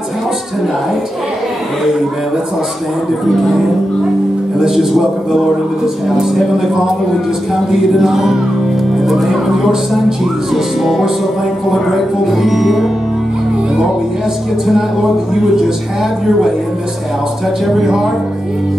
God's house tonight. Amen. Let's all stand if we can. And let's just welcome the Lord into this house. Heavenly Father, we just come to you tonight. In the name of your Son, Jesus, Lord, we're so thankful and grateful to be here. And Lord, we ask you tonight, Lord, that you would just have your way in this house. Touch every heart,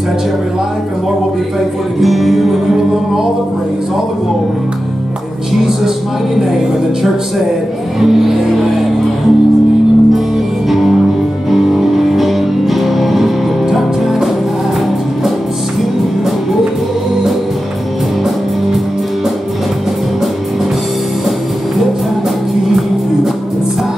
touch every life, and Lord, we'll be faithful to give you and you alone all the praise, all the glory. In Jesus' mighty name, and the church said, Amen.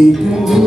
He, can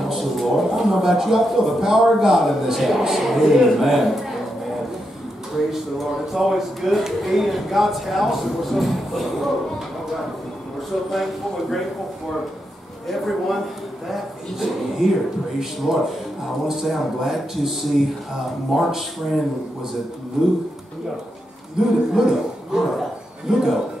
praise the Lord. I want to say I'm glad to see uh, Mark's friend, was it Lou? Ludo. Ludo. Ludo.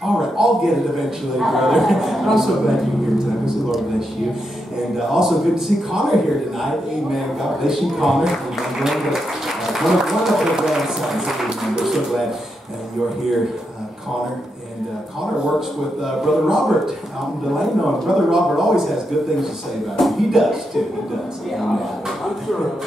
All right, I'll get it eventually, brother. I'm so glad you're here tonight. May the Lord bless you. And uh, also good to see Connor here tonight. Amen. God bless you, Connor. And one of the, uh, one of, one of the grandsons. We're so glad uh, you're here, uh, Connor. And uh, Connor works with uh, Brother Robert out in Delano. And Brother Robert always has good things to say about him. He does, too. He does. Amen. I'm sure.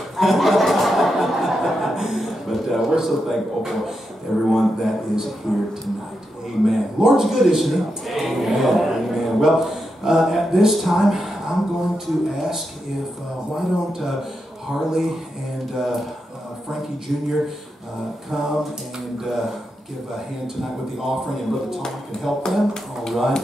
But uh, we're so thankful for everyone that is here tonight. Amen. Lord's good, isn't He? Amen. Amen. Well, uh, at this time, I'm going to ask if uh, why don't uh, Harley and uh, uh, Frankie Jr. uh, come and uh, give a hand tonight with the offering, and Brother Tom can help them. All right.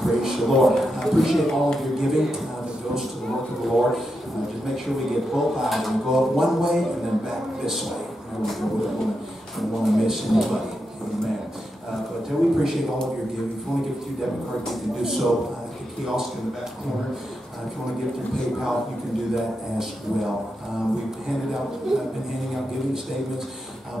Praise the Lord. I appreciate all of your giving uh, that goes to the work of the Lord. Uh, just make sure we get both eyes and go up one way and then back this way. There we don't want to, to miss anybody. Amen. Uh, but we appreciate all of your giving. If you want to give through debit card, you can do so. Kiosk in the back corner. Uh, if you want to give through PayPal, you can do that as well. Uh, we've handed out, uh, been handing out giving statements, uh,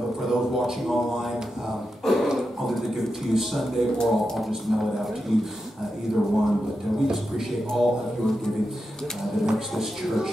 but for those watching online, um, I'll either give it to you Sunday or I'll, I'll just mail it out to you, uh, either one. But uh, we just appreciate all of your giving that makes this church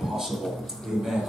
possible. Amen.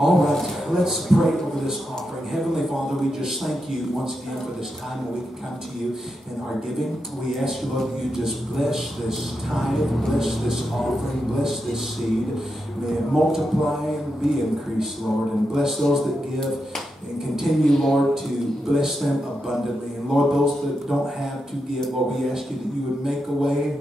All right, let's pray over this offering. Heavenly Father, we just thank you once again for this time when we can come to you in our giving. We ask you, Lord, you just bless this tithe, bless this offering, bless this seed. May it multiply and be increased, Lord, and bless those that give and continue, Lord, to bless them abundantly. And Lord, those that don't have to give, Lord, we ask you that you would make a way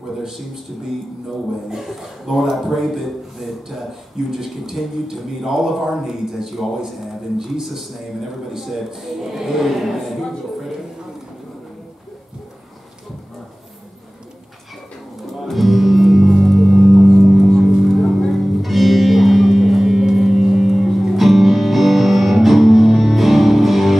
where there seems to be no way. Lord, I pray that, that uh, you would just continue to meet all of our needs as you always have. In Jesus' name. And everybody said, Amen. Here you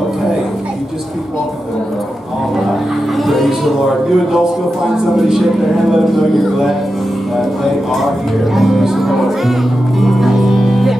Okay, you just keep walking, girl. All right. Praise the Lord. Adults go find somebody, shake their hand, let them know you're glad that they are here.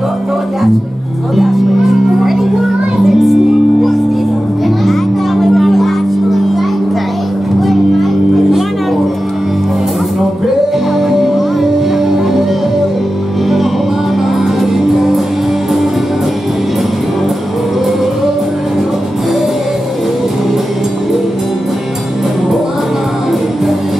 Go, go that way. Go that way.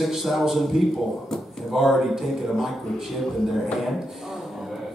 6,000 people have already taken a microchip in their hand.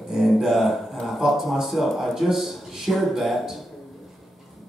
And, uh, and I thought to myself, I just shared that,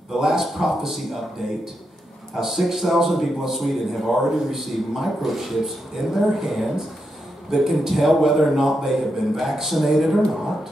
the last prophecy update, how 6,000 people in Sweden have already received microchips in their hands that can tell whether or not they have been vaccinated or not.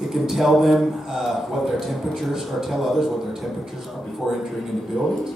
It can tell them uh, what their temperatures, or tell others what their temperatures are before entering into buildings.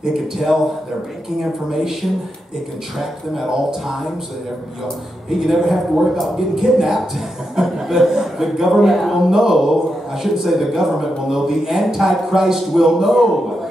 It can tell their banking information. It can track them at all times. You, know, you never have to worry about getting kidnapped. the, the, government yeah. will know. I shouldn't say the government will know. The Antichrist will know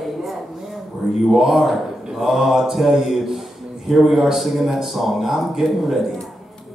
where you are. Oh, I tell you, here we are singing that song. I'm getting ready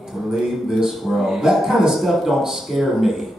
to leave this world. That kind of stuff don't scare me.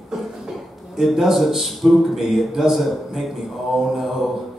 It doesn't spook me. It doesn't make me, oh no.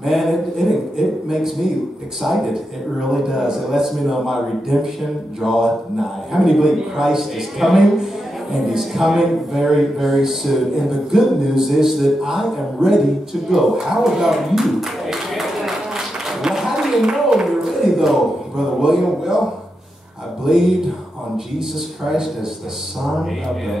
Man, it, it, it makes me excited. It really does. It lets me know my redemption draweth nigh. How many believe Christ is coming? And he's coming very, very soon. And the good news is that I am ready to go. How about you? Well, how do you know you're ready, though, Brother William? Well, I believed on Jesus Christ as the Son of the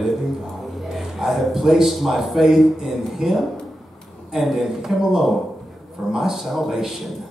living God. I have placed my faith in him and in him alone for my salvation.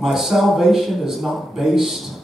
My salvation is not based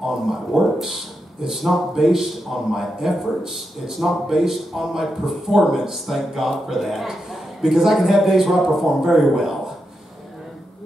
on my works. It's not based on my efforts. It's not based on my performance. Thank God for that. Because I can have days where I perform very well.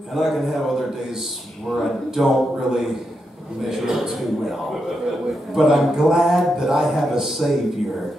And I can have other days where I don't really measure up too well. But I'm glad that I have a Savior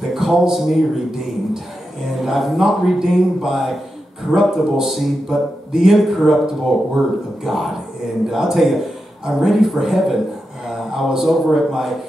that calls me redeemed. And I'm not redeemed by corruptible seed, but the incorruptible Word of God. And I'll tell you, I'm ready for heaven. Uh, I was over at my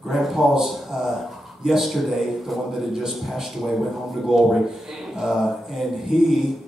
grandpa's uh, yesterday, the one that had just passed away, went home to glory, uh, and he,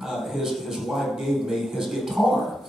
uh, his his wife gave me his guitar.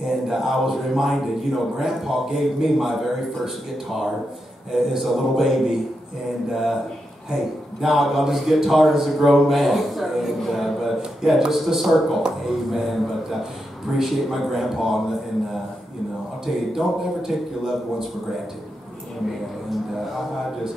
And uh, I was reminded, you know, Grandpa gave me my very first guitar as a little baby, and uh, hey, now I got his guitar as a grown man. And, uh, but yeah, just a circle. Amen. But uh, appreciate my grandpa. And, and uh, you know, I'll tell you, don't ever take your loved ones for granted. Amen. And uh, I, I, just,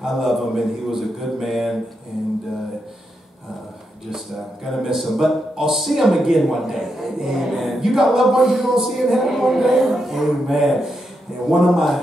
I love him. And he was a good man. And uh, uh, just gonna miss him. But I'll see him again one day. Amen. You got loved ones you're gonna see in heaven one day? Amen. And one of my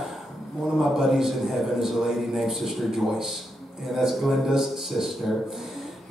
one of my buddies in heaven is a lady named Sister Joyce and that's Glenda's sister.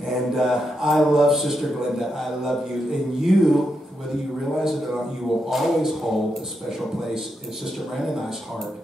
And uh, I love Sister Glenda. I love you. And you, whether you realize it or not, you will always hold a special place in Sister Brand and I's heart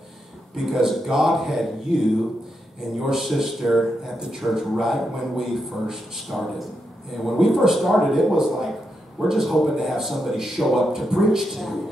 because God had you and your sister at the church right when we first started. And when we first started, it was like, we're just hoping to have somebody show up to preach to.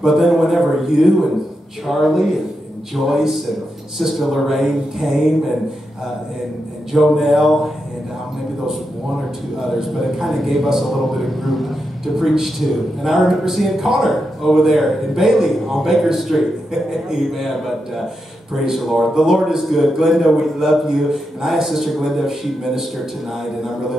But then whenever you and Charlie and, and Joyce and Sister Lorraine came and uh, and, and Joe Nell, and uh, maybe those one or two others, but it kind of gave us a little bit of group to preach to. And I remember seeing Connor over there in Bailey on Baker Street. Amen. But uh, praise the Lord. The Lord is good. Glenda, we love you. And I asked Sister Glenda if she'd minister tonight, and I'm really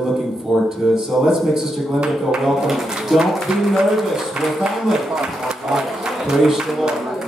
looking forward to it. So let's make Sister Glenda go welcome. Don't be nervous. We're family. Praise the Lord.